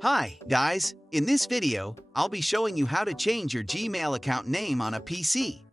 Hi, guys. In this video, I'll be showing you how to change your Gmail account name on a PC.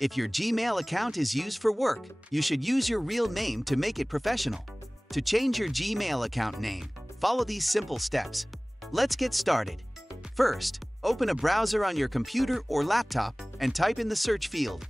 If your Gmail account is used for work, you should use your real name to make it professional. To change your Gmail account name, follow these simple steps. Let's get started. First, open a browser on your computer or laptop and type in the search field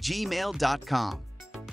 gmail.com.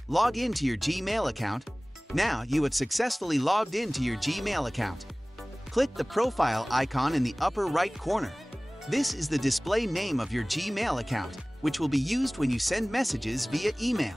Log into your Gmail account. Now you have successfully logged into your Gmail account. Click the profile icon in the upper right corner. This is the display name of your Gmail account, which will be used when you send messages via email.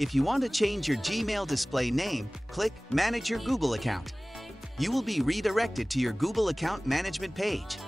If you want to change your Gmail display name, click Manage your Google account. You will be redirected to your Google account management page.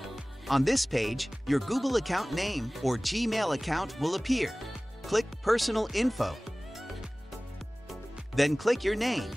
On this page, your Google account name or Gmail account will appear. Click Personal Info. Then click your name.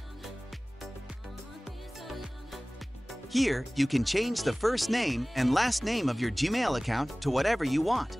Here, you can change the first name and last name of your Gmail account to whatever you want.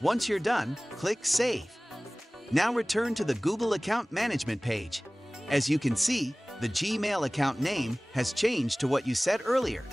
Once you're done, click Save. Now return to the Google Account Management page. As you can see, the Gmail account name has changed to what you said earlier.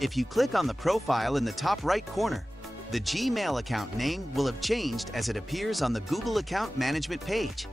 If you click on the profile in the top right corner, the Gmail account name will have changed as it appears on the Google Account Management page.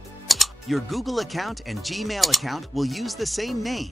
Your Google account and Gmail account will use the same name.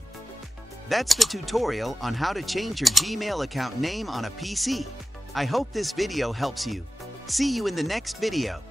That's the tutorial on how to change your Gmail account name on a PC. I hope this video helps you. See you in the next video.